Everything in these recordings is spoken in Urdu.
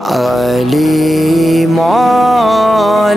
علي مولا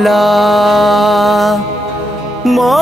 مولا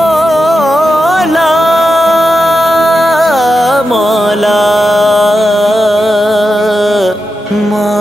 مولا مولا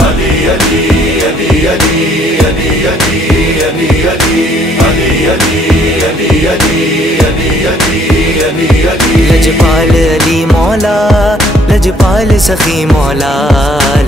علي علي علي علي علي علي علي يدي علي لجپال سخی مولا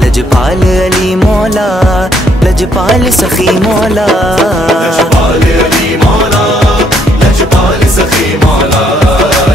لجپال علی مولا لجپال سخی مولا۔ لجپال علی مولا لجپال سخی مولا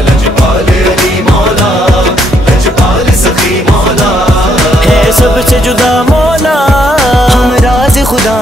لجپال علی مولا لجپال سخی مولا۔ ہے سب سے جدا مولا ہم راز خدا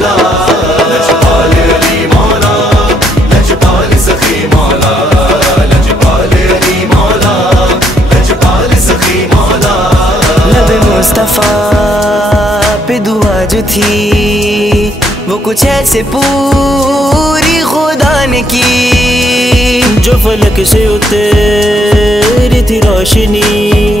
جو تھی وہ کچھ ایسے پوری خدا نے کی۔ جو فلک سے اتری تھی روشنی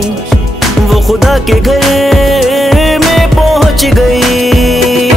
وہ خدا کے گھر میں پہنچ گئی۔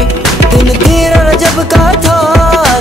دن تیرا جب کا تھا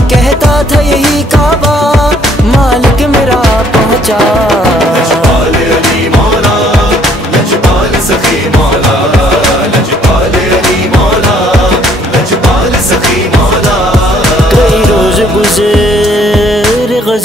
کہتا تھا یہی کعبہ۔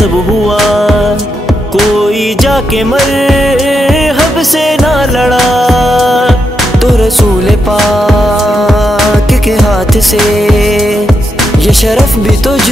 گزر ہوا، کوئی جا کے مر، حب سے نہ لڑا۔ تو رسول پاک کے ہاتھ سے یہ شرف بھی تجھ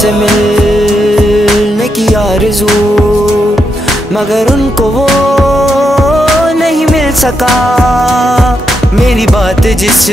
سے ملنے کی آرزو، مگر ان کو وہ نہیں مل سکا۔ میری بات جس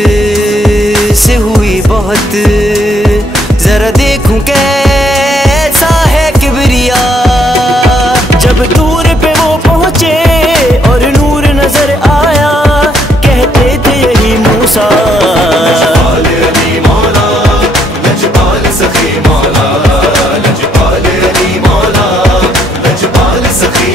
سے ہوئی بہت، ذرا دیکھوں کیسا ہے کبریا۔ جب دور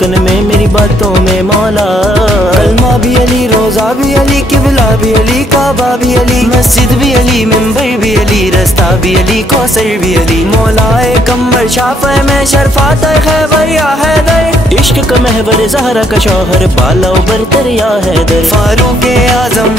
میری میں میری باتوں میں مولا۔ کلمہ بھی علی، روزہ بھی علی، قبلہ بھی علی، کعبہ بھی علی، مسجد بھی علی ممبر بھی علی، رستہ بھی علی، کوثر بھی علی۔ مولا کمر شافع میں، شرفات خیبر یا حیدر۔ عشق کا محور زہرا کا شوہر، بالا برتر یا حیدر۔ فاروق اعظم،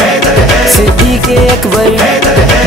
صدیق اکبر۔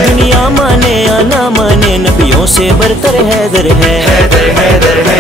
دنیا مانے یا نہ مانے، نبیوں سے برتر حیدر ہے۔ حیدر حیدر حیدر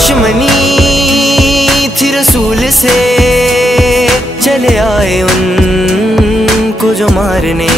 دشمنی تھی رسول سے چلے آئے ان کو جو مارنے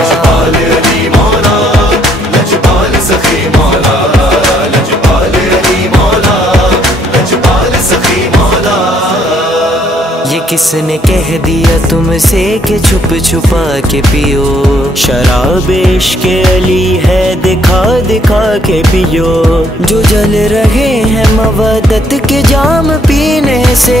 کس نے کہہ دیا تم سے کہ چھپ چھپا کے پیو۔ شراب عشق علی ہے دکھا دکھا کے پیو۔ جو جل رہے ہیں مودت کے جام پینے سے،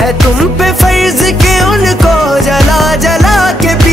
ہے تم پہ فرض کے ان کو جلا جلا کے پیو۔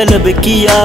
طلب کیا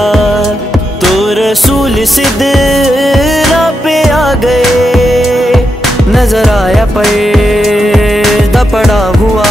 تو رسول صدرہ پہ آ گئے۔ نظر آیا پردہ پڑا ہوا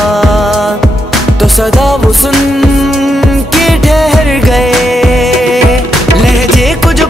تو صدا وہ سن کے ٹھہر گئے۔ لہجے کو جو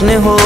جشن ہو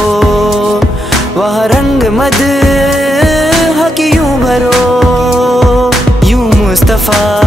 وہاں رنگ مد حق یوں بھرو یوں مصطفیٰ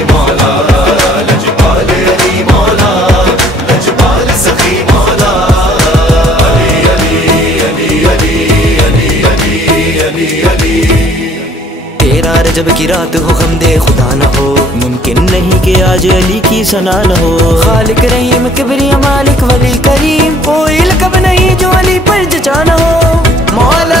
وقت ہو غم دے خدا نہ ہو۔ ممکن نہیں کہ آج علی کی سنا نہ ہو۔ خالق رحیم، کبریا مالک، ولی کریم۔ کوئی لقب نہیں جو علی پر جچانا ہو۔ مولا